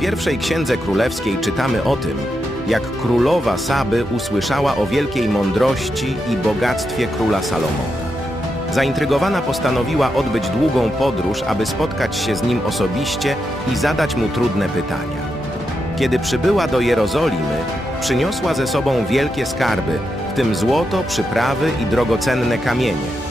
pierwszej księdze królewskiej czytamy o tym, jak królowa Saby usłyszała o wielkiej mądrości i bogactwie króla Salomona. Zaintrygowana postanowiła odbyć długą podróż, aby spotkać się z nim osobiście i zadać mu trudne pytania. Kiedy przybyła do Jerozolimy, przyniosła ze sobą wielkie skarby, w tym złoto, przyprawy i drogocenne kamienie.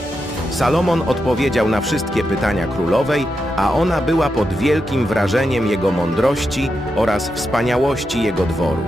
Salomon odpowiedział na wszystkie pytania królowej, a ona była pod wielkim wrażeniem jego mądrości oraz wspaniałości jego dworu.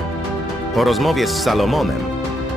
Po rozmowie z Salomonem,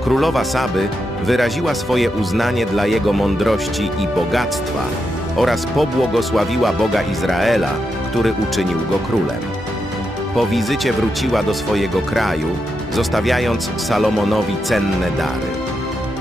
królowa Saby wyraziła swoje uznanie dla jego mądrości i bogactwa oraz pobłogosławiła Boga Izraela, który uczynił go królem. Po wizycie wróciła do swojego kraju, zostawiając Salomonowi cenne dary.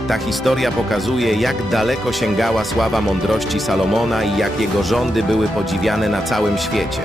Ta historia pokazuje, jak daleko sięgała sława mądrości Salomona i jak jego rządy były podziwiane na całym świecie.